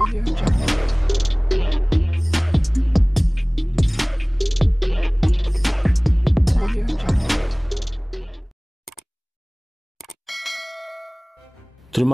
Terima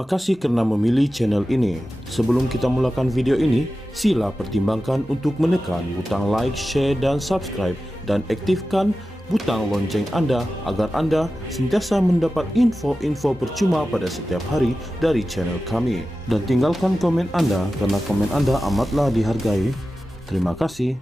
kasih kerana memilih channel ini. Sebelum kita mulakan video ini, sila pertimbangkan untuk menekan butang like, share dan subscribe dan aktifkan butang lonceng anda agar anda sentiasa mendapat info-info percuma pada setiap hari dari channel kami. Dan tinggalkan komen anda kerana komen anda amatlah dihargai. Terima kasih.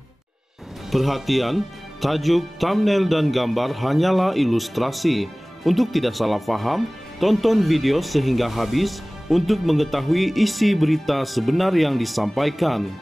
Perhatian, tajuk, thumbnail dan gambar hanyalah ilustrasi. Untuk tidak salah faham, tonton video sehingga habis untuk mengetahui isi berita sebenar yang disampaikan.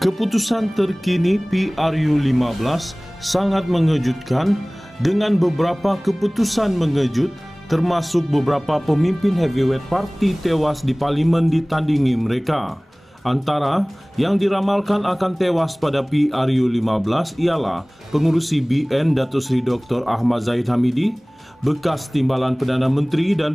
Keputusan terkini PRU15 sangat mengejutkan dengan beberapa keputusan mengejut termasuk beberapa pemimpin heavyweight parti tewas di parlimen ditandingi mereka. Antara yang diramalkan akan tewas pada PRU15 ialah pengurusi BN Datuk Seri Dr. Ahmad Zahid Hamidi, bekas timbalan Perdana Menteri dan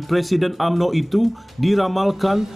Presiden AMNO itu diramalkan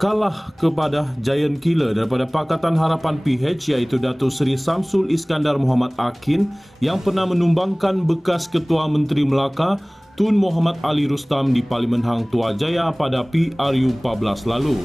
kalah kepada giant killer daripada Pakatan Harapan PH iaitu Datuk Seri Samsul Iskandar Muhammad Akin yang pernah menumbangkan bekas Ketua Menteri Melaka Tun Muhammad Ali Rustam di Parlimen Hang Tua Jaya pada PRU 14 lalu.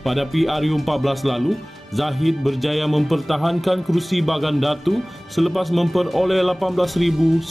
Pada PRU 14 lalu, Zahid berjaya mempertahankan kerusi Bagan Datu selepas memperoleh 18,909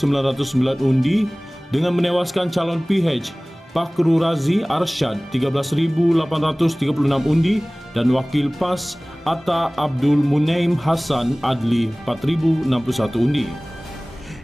undi dengan menewaskan calon PH Pakru Razi Arsyad 13,836 undi dan wakil PAS Atta Abdul Munaim Hassan Adli 4,061 undi.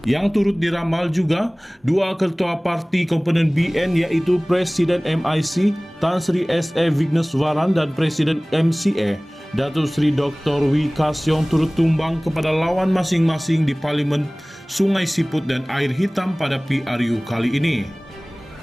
Yang turut diramal juga dua ketua parti komponen BN iaitu Presiden MIC Tan Sri S.A. Vigneswaran dan Presiden MCA Datuk Seri Dr. Wee Kasyong turut tumbang kepada lawan masing-masing di Parlimen Sungai Siput dan Air Hitam pada PRU kali ini.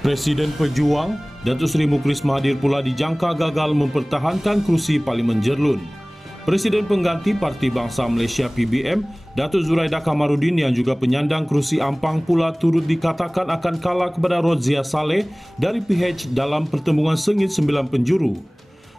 Presiden Pejuang Datuk Seri Mukris Mahathir pula dijangka gagal mempertahankan kerusi Parlimen Jerlun. Presiden pengganti Parti Bangsa Malaysia PBM, Datuk Zuraida Kamarudin yang juga penyandang kerusi Ampang pula turut dikatakan akan kalah kepada Rodzia Saleh dari PH dalam pertembungan sengit sembilan penjuru.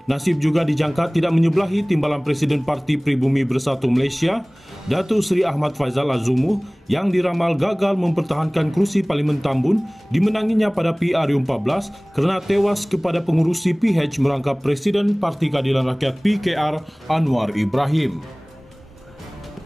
Nasib juga dijangka tidak menyebelahi timbalan Presiden Parti Pribumi Bersatu Malaysia, Datuk Seri Ahmad Faizal Azumu yang diramal gagal mempertahankan kerusi Parlimen Tambun dimenanginya pada PRU14 kerana tewas kepada pengurusi PH merangkap Presiden Parti Keadilan Rakyat PKR Anwar Ibrahim.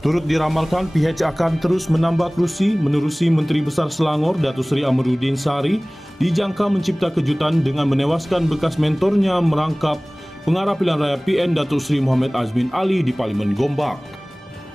Turut diramalkan PH akan terus menambah kerusi menerusi Menteri Besar Selangor Datuk Seri Amaruddin Sari dijangka mencipta kejutan dengan menewaskan bekas mentornya merangkap pengarah pilihan raya PN Datuk Seri Muhammad Azmin Ali di Parlimen Gombak.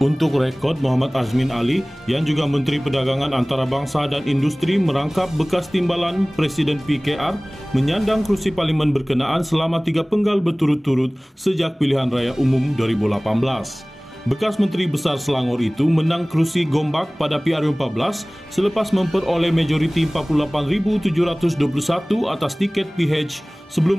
Untuk rekod Muhammad Azmin Ali yang juga Menteri Perdagangan Antarabangsa dan Industri merangkap bekas timbalan Presiden PKR menyandang kerusi parlimen berkenaan selama tiga penggal berturut-turut sejak pilihan raya umum 2018. Bekas Menteri Besar Selangor itu menang kerusi Gombak pada PRU 14 selepas memperoleh majoriti 48,721 atas tiket PH sebelum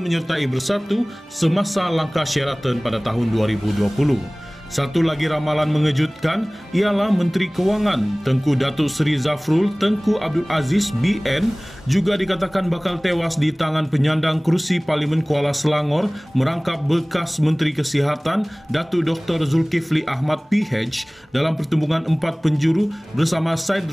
menyertai bersatu semasa langkah Sheraton pada tahun 2020. Satu lagi ramalan mengejutkan ialah Menteri Kewangan Tengku Datuk Seri Zafrul Tengku Abdul Aziz BN juga dikatakan bakal tewas di tangan penyandang kerusi Parlimen Kuala Selangor merangkap bekas Menteri Kesihatan Datuk Dr. Zulkifli Ahmad PH dalam pertembungan empat penjuru bersama Said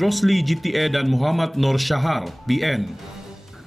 Rosli GTA dan Muhammad Nur Shahar BN.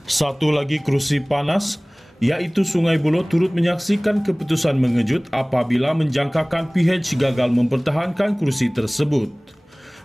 Satu lagi kerusi panas iaitu Sungai Buloh turut menyaksikan keputusan mengejut apabila menjangkakan PH gagal mempertahankan kerusi tersebut.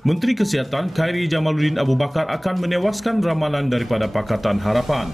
Menteri Kesihatan Khairi Jamaluddin Abu Bakar akan menewaskan ramalan daripada Pakatan Harapan.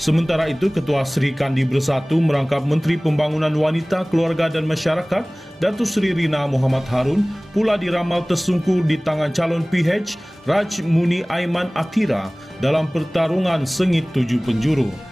Sementara itu, Ketua Sri Kandi Bersatu merangkap Menteri Pembangunan Wanita, Keluarga dan Masyarakat, Datuk Seri Rina Muhammad Harun, pula diramal tersungkur di tangan calon PH Raj Muni Aiman Atira dalam pertarungan sengit tujuh penjuru.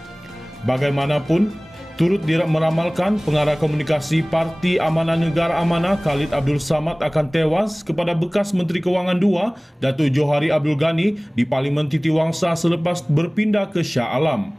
Bagaimanapun, turut meramalkan pengarah komunikasi Parti Amanah Negara Amanah Khalid Abdul Samad akan tewas kepada bekas Menteri Kewangan II Datuk Johari Abdul Ghani di Parlimen Titiwangsa selepas berpindah ke Shah Alam.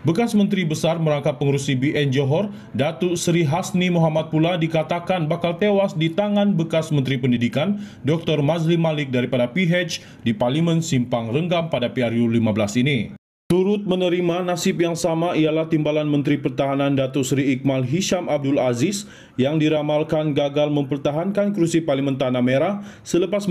Bekas Menteri Besar merangkap pengurusi BN Johor, Datuk Seri Hasni Muhammad pula dikatakan bakal tewas di tangan bekas Menteri Pendidikan Dr. Mazli Malik daripada PH di Parlimen Simpang Renggam pada PRU 15 ini. Turut menerima nasib yang sama ialah Timbalan Menteri Pertahanan Datuk Seri Iqmal Hisham Abdul Aziz yang diramalkan gagal mempertahankan kerusi Parlimen Tanah Merah selepas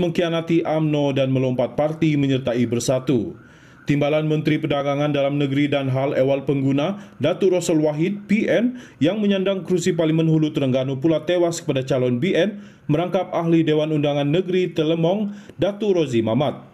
mengkhianati AMNO dan melompat parti menyertai Bersatu. Timbalan Menteri Perdagangan Dalam Negeri dan Hal Ehwal Pengguna, Datuk Rosul Wahid, PN, yang menyandang kerusi Parlimen Hulu Terengganu pula tewas kepada calon BN merangkap Ahli Dewan Undangan Negeri Telemong, Datuk Rozi Mamat.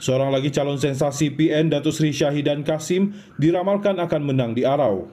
Seorang lagi calon sensasi PN Datuk Seri Syahidan Kasim diramalkan akan menang di Arau.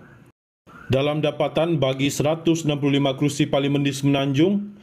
Dalam dapatan bagi 165 kerusi parlimen di Semenanjung,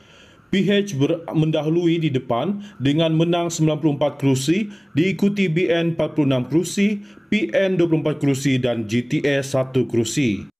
PH ber- mendahului di depan dengan menang 94 kerusi, diikuti BN 46 kerusi, PN 24 kerusi dan GTA 1 kerusi.